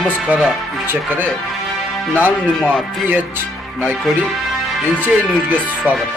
ನಮಸ್ಕಾರ ವೀಕ್ಷಕರೇ, ನಾನು ನಿಮ್ಮ P H Naikodi, N C ನ್ಯೂಸ್ಗೆ ಸ್ವಾಗತ.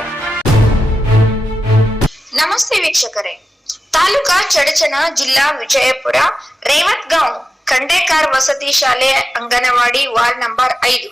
ನಮಸ್ತೆ ವೀಕ್ಷಕರೇ. ತಾಲೂಕಾ ಚಡಚನ ಜಿಲ್ಲಾ ವಿಜಯಪುರ, ರೇವತ್ಗಾಂವ್, ಖಂಡೇಕಾರ್ ವಸತಿ ಶಾಲೆ, ಅಂಗನವಾಡಿ ವಾರ್ಡ್ ನಂಬರ್ ಐದು.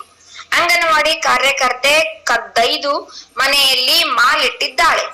ಅಂಗನವಾಡಿ ಕಾರ್ಯಕರ್ತೆ ಕದ್ದೈದು ಮನೆಯಲ್ಲಿ ಮಾಲಿಟ್ಟಿದ್ದಾಳೆ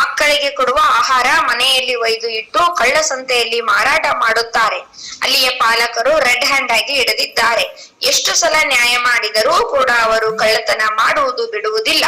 ಮಕ್ಕಳಿಗೆ ಕೊಡುವ ಆಹಾರ ಮನೆಯಲ್ಲಿ ಒಯ್ದು ಇಟ್ಟು ಕಳ್ಳಸಂತೆಯಲ್ಲಿ ಮಾರಾಟ ಮಾಡುತ್ತಾರೆ. ಅಲ್ಲಿಯ ಪಾಲಕರು ರೆಡ್ ಹ್ಯಾಂಡ್ ಆಗಿ ಹಿಡಿದಿದ್ದಾರೆ. ಎಷ್ಟು ಸಲ ನ್ಯಾಯ ಮಾಡಿದರೂ ಕೂಡ ಅವರು ಕಳ್ಳತನ ಮಾಡುವುದು ಬಿಡುವುದಿಲ್ಲ.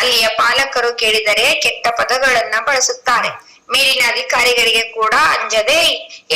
ಅಲ್ಲಿಯ ಪಾಲಕರು ಕೇಳಿದರೆ ಕೆಟ್ಟ ಪದಗಳನ್ನ ಬಳಸುತ್ತಾರೆ. ಮೇಲಿನ ಅಧಿಕಾರಿಗಳಿಗೆ ಕೂಡ ಅಂಜದೇ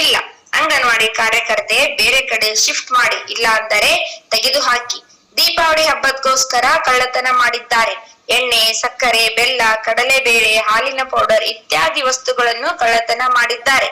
ಇಲ್ಲ. ಅಂಗನವಾಡಿ ಕಾರ್ಯಕರ್ತೆ ಬೇರೆ ಕಡೆ ಶಿಫ್ಟ್ ಮಾಡಿ, ಇಲ್ಲ ಅಂದರೆ ತೆಗೆದು ಹಾಕಿ ದೀಪಾವಳಿ ಹಬ್ಬಕ್ಕೋಸ್ಕರ ಕಳ್ಳತನ ಮಾಡಿದ್ದಾರೆ. ಎಣ್ಣೆ, ಸಕ್ಕರೆ, ಬೆಲ್ಲ, ಕಡಲೆ ಬೇಳೆ, ಹಾಲಿನ ಪೌಡರ್ ಇತ್ಯಾದಿ ವಸ್ತುಗಳನ್ನು ಕಳ್ಳತನ ಮಾಡಿದ್ದಾರೆ.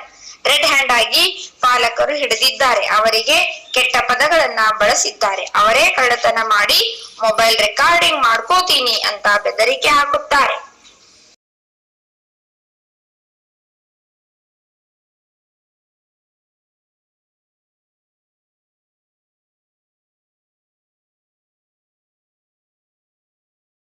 ರೆಡ್ ಹ್ಯಾಂಡ್ ಆಗಿ ಪಾಲಕರು ಹಿಡಿದಿದ್ದಾರೆ. ಅವರಿಗೆ ಕೆಟ್ಟ ಪದಗಳನ್ನ ಬಳಸಿದ್ದಾರೆ. ಅವರೇ ಕಳ್ಳತನ ಮಾಡಿ ಮೊಬೈಲ್ ರೆಕಾರ್ಡಿಂಗ್ ಮಾಡ್ಕೋತೀನಿ ಅಂತ ಬೆದರಿಕೆ ಹಾಕುತ್ತಾರೆ.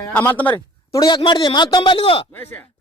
ಆ ಮಾತಂಬರಿ ತುಡು ಯಾಕೆ ಮಾಡಿದಿ ಮಾತಂಬ ಅಲ್ಲಿದು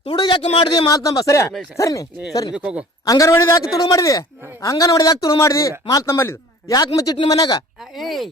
ತುಡು ಯಾಕೆ ಮಾಡಿದಿ ಮಾತಂಬ ಸರಿ ಸರಿ ಸರಿ ಅಂಗನವಾಡಿದ ಅಂಗನವಾಡಿ ಯಾಕೆ ತುಡು ಮಾಡಿದಿ? ಅಂಗನವಾಡಿ ಯಾಕೆ ತುಡು ಮಾಡಿದಿ ಮಾತಂಬ ಅಲ್ಲಿದು ಯಾಕೆ ಮುಚ್ಚಿಟ್ಟು ನಿಮ್ಮ ಮನ್ಯಾಗ?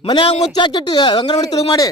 ಮನ್ಯಾಗ ಮುಚ್ಚಿ ಹಾಕಿಟ್ಟು ಅಂಗನವಾಡಿ ತುಡು ಮಾಡಿ.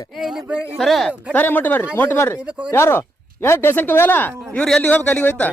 ಸರಿ ಸರಿ ಮುಟ್ಟಿ ಬರ್ರಿ ಮುಟ್ಟಿ ಬರ್ರಿ ಯಾರು? ಏ ಸ್ಟೇಷನ್ ಕೇಳ ಇವ್ರು ಎಲ್ಲಿ ಹೋಗ್ಬೇಕು ಅಲ್ಲಿಗೆ ಹೋಯ್ತಾ?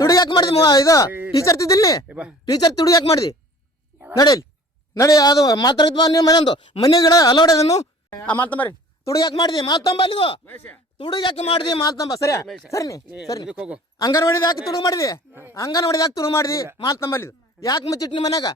ತುಡು ಯಾಕೆ ಮಾಡಿದಿ ಮೊ- ಇದು? ಟೀಚರ್ ತಿದ್ದಿಲ್ಲಿ ಟೀಚರ್ ತುಡು ಯಾಕೆ ಮಾಡಿದಿ? ನಡೀಲಿ ನಡಿ ಅದು ಮಾತಾಡಿದ್ವಾ ನೀವು ಮನೆಯಂದು. ಮನೆ ಗಿಡ ಅಲೋಡ್ ಅದನ್ನು ಆ ಮಾತಂಬರಿ ತುಡು ಯಾಕೆ ಮಾಡಿದಿ ಮಾತಂಬ ಇದು ತುಡು ಯಾಕೆ ಮಾಡಿದಿ ಮಾತಂಬ ಸರಿ ಸರಿ ನೀ. ಸರಿ ಅಂಗನವಾಡಿದ ಅಂಗನವಾಡಿ ಯಾಕೆ ತುಡು ಮಾಡಿದಿ? ಅಂಗನವಾಡಿ ಯಾಕೆ ತುಡು ಮಾಡಿದಿ ಮಾತಂಬ ಅಲ್ಲಿದು. ಯಾಕೆ ಮುಚ್ಚಿಟ್ಟು ನಿಮ್ಮ ಮನ್ಯಾಗ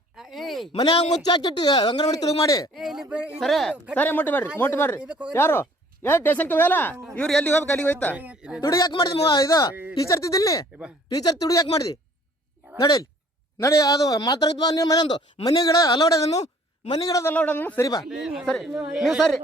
ಮನ್ಯಾಗ ಮುಚ್ಚಿ ಹಾಕಿಟ್ಟು ಅಂಗನವಾಡಿ ತುಡು ಮಾಡಿ. ಸರಿ ಸರಿ ಮೊಟ್ಟಿ ಮಾಡ್ರಿ ಮೊಟ್ಟಿ ಮಾಡ್ರಿ. ಯಾರು? ಏ ಸ್ಟೇಷನ್ ಹೋಗಲ್ಲ ಇವ್ರು ಎಲ್ಲಿ ಹೋಗ್ಬೇಕು ಅಲ್ಲಿಗೆ ಹೋಯ್ತಾ? ತುಡು ಯಾಕೆ ಮಾಡಿದಿ ಮೊ- ಇದು ಟೀಚರ್ ತಿದ್ದಿಲ್ಲಿ ಟೀಚರ್ ತುಡು ಯಾಕೆ ಮಾಡಿದಿ ನಡೀಲಿ ನಡಿ ಅದು ಮಾತಾಡ್ತಾ ನೀವು ನಿಮ್ಮ ಮನೆಯಂದು. ಮನೆಗಿಡ ಅಲೋಡ ಅಲೋಡ್ ಅದನ್ನು ಮನೆ ಗಿಡದ ಸರಿ ಬಾ. ಸರಿ. ನೀವು ಸರಿ.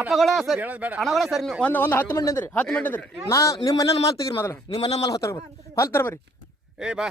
ಅಪ್ಪಗಳ ಸರಿ. ಹಣಗಳ ಸರಿ. ನೀವು ಒಂದು ಒಂದು ಹತ್ತು ಮಿನಿಟ್ ನಿಂದ್ರಿ ಹತ್ತು ಮಿನಿಟ್ ನಿಂದ್ರಿ. ನಾ ನಿಮ್ಮ ಮನೇಲಿ ಮಾಲ್ ತೆಗಿರಿ ಮೊದಲು. ನಿಮ್ಮ ಮನೆ ಮಾಲ್ ಹೊತ್ತರ ಹೊಲ್ತರ ಬರ್ರಿ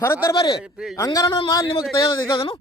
ಹೊರಗೆ ಬರ್ರಿ ಹಂಗಾರ ಮಾಲ್ ನಿಮಗೆ ತಯಾರದ ಇದನ್ನು